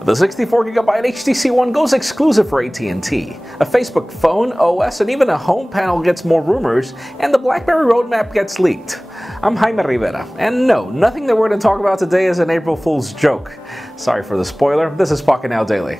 The 64GB HTC One goes exclusive for AT&T. A Facebook phone, OS, and even a home panel gets more rumors, and the BlackBerry roadmap gets leaked. I'm Jaime Rivera, and no, nothing that we're going to talk about today is an April Fool's joke. Sorry for the spoiler, this is Pocketnow Daily.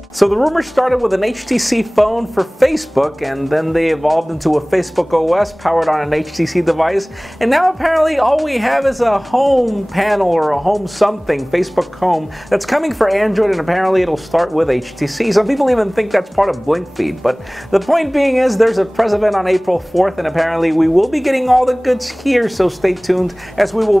So the rumor started with an HTC phone for Facebook, and then they evolved into a Facebook OS powered on an HTC device. And now apparently all we have is a home panel or a home something, Facebook Home, that's coming for Android, and apparently it'll start with HTC. Some people even think that's part of BlinkFeed. But the point being is there's a press event on April 4th, and apparently we will be getting all the goods here, so stay tuned as we will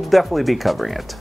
definitely be covering it.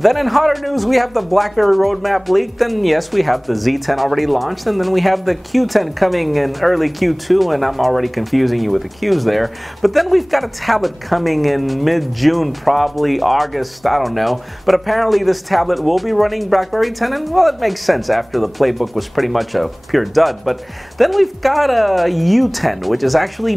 Then in hotter news, we have the BlackBerry roadmap leaked, and yes, we have the Z10 already launched, and then we have the Q10 coming in early Q2, and I'm already confusing you with the Qs there. But then we've got a tablet coming in mid-June, probably August, I don't know. But apparently this tablet will be running BlackBerry 10, and well, it makes sense after the playbook was pretty much a pure dud. But then we've got a U10, which is actually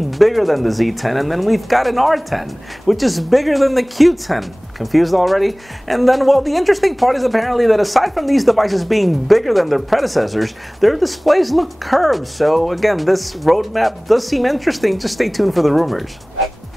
bigger than the Z10, and then we've got an R10, which is bigger than the Q10. Confused already? And then, well, the interesting part is apparently that aside from these devices being bigger than their predecessors, their displays look curved. So again, this roadmap does seem interesting. Just stay tuned for the rumors.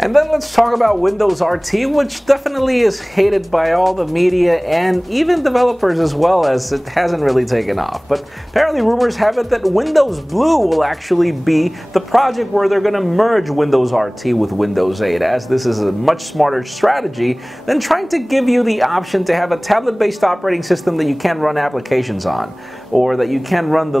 And then let's talk about Windows RT, which definitely is hated by all the media and even developers as well as it hasn't really taken off. But apparently rumors have it that Windows Blue will actually be the project where they're going to merge Windows RT with Windows 8 as this is a much smarter strategy than trying to give you the option to have a tablet-based operating system that you can run applications on or that you can run the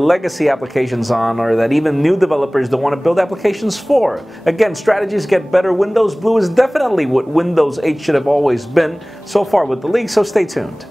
legacy applications on or that even new developers don't want to build applications for. Again, strategies get better when Windows Blue is definitely what Windows 8 should have always been so far with the league, so stay tuned.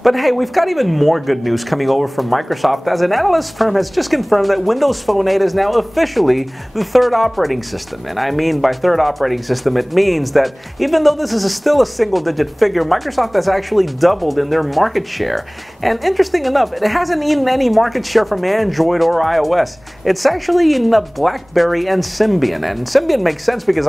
But hey, we've got even more good news coming over from Microsoft as an analyst firm has just confirmed that Windows Phone 8 is now officially the third operating system. And I mean by third operating system, it means that even though this is still a single digit figure, Microsoft has actually doubled in their market share. And interesting enough, it hasn't eaten any market share from Android or iOS. It's actually eaten up BlackBerry and Symbian. And Symbian makes sense because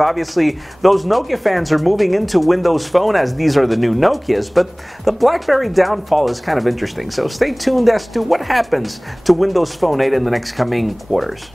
obviously those Nokia fans are moving into Windows Phone as these are the new Nokias, but the BlackBerry down downfall is kind of interesting. So stay tuned as to what happens to Windows Phone 8 in the next coming quarters.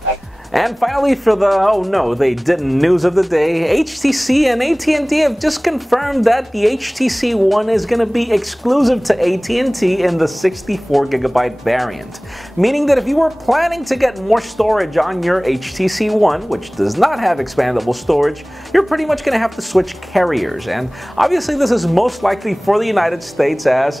And finally, for the oh no, they didn't news of the day, HTC and AT&T have just confirmed that the HTC One is going to be exclusive to AT&T in the 64GB variant. Meaning that if you were planning to get more storage on your HTC One, which does not have expandable storage, you're pretty much going to have to switch carriers. And obviously this is most likely for the United States as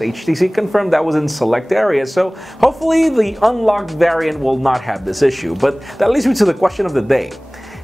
HTC confirmed that was in select areas. So hopefully the unlocked variant will not have this issue. But that leads me to the question of the day.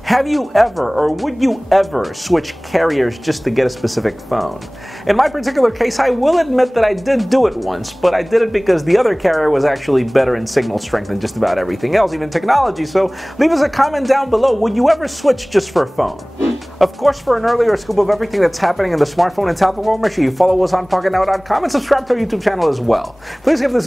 Have you ever or would you ever switch carriers just to get a specific phone? In my particular case, I will admit that I did do it once, but I did it because the other carrier was actually better in signal strength than just about everything else, even technology. So leave us a comment down below. Would you ever switch just for a phone? Of course, for an earlier scoop of everything that's happening in the smartphone and tablet world, make sure you follow us on PocketNow.com and subscribe to our YouTube channel as well. Please give this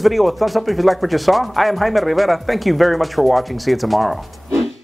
video a thumbs up if you like what you saw. I am Jaime Rivera. Thank you very much for watching. See you tomorrow.